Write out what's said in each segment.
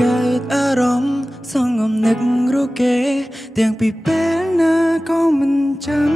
កើតអារម្មណ៍សងំនឹករគេទាំងពីពេលណាក៏មិនចាំ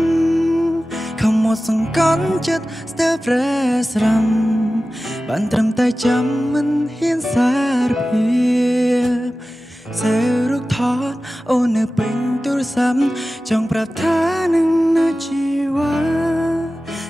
ខំមកសង្កត់ចិត្តស្ទើរប្រែស្រាំបានត្រឹមតែចាំមិនហ៊ានសារភាពសេរុកថតអូននៅពេញទូរស័ព្ទចង់ប្រាប់ថានឹងនៅជីវ៉ា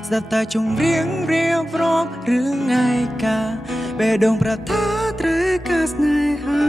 ស្ដាប់តែជុំរៀងរៀបរាប់រឿងឯកា បេះដូងប្រាប់ថាត្រូវការស្នេហា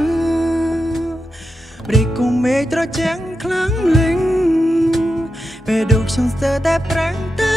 ព្រៃគុំមេឃត្រជាក់ខ្លាំងលេងពេលដូងខ្ញុំស្ទើរតែប្រាំងទៅ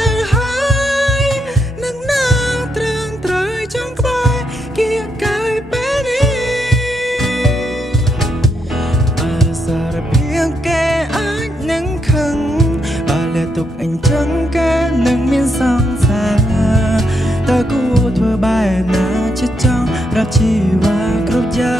ធ្វើបែបណាចិត្តចង់ប្រាប់ជីវ៉ាគ្រប់យ៉ា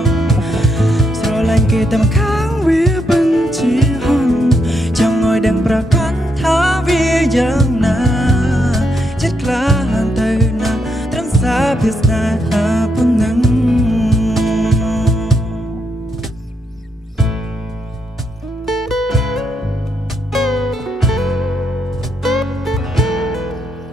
ងស្រឡាញ់គេតែម្ខាងវាបិញជាហន់ចង់ឲ្យដឹងប្រកាសថាវាយ៉ាងណាចិត្តក្លាហានទៅណាត្រឹមសារភាពស្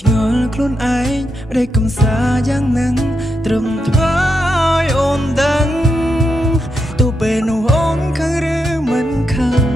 ឆ្ងល់ខ្លួនឯងរេកកំសាយ៉ាងនឹងត្រឹមធ្វើឲ្យអូនដឹងទោះពេលនោះអូនខឹងឬមិនខឹង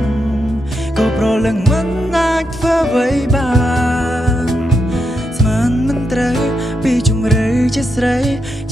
ក៏ប្រលឹងមិនអាចធ្វើអ្វីបានស្មានមិនត្រូវពីជំរឿជាស្រី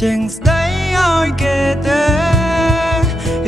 ចេងស្ដីឲ្យគេទេ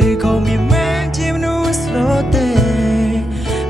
ឬក៏មានមែនជាមនុស្សស្រទេ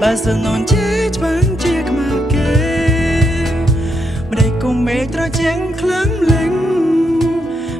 បើសិនអូនជា ម្ដេចគុំមេឃត្រជាងខ្លាំងលេង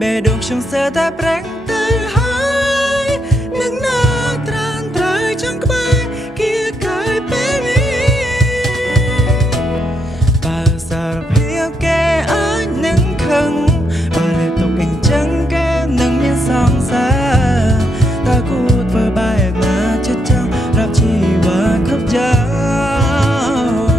បេះដូងខ្ញុំសើតែប្រេងទៅហើយ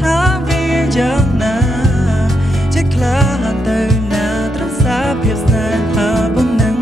ថាវាយ៉ាងណាចិត្តខ្លាទៅណាត្រង់សារភាពស្នេហាប៉ុណ្ណឹង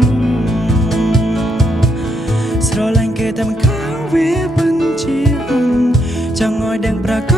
ស្រឡាញ់គេតែម្ខាងវាពិនជាចង់ឲ្យដឹងប្រកា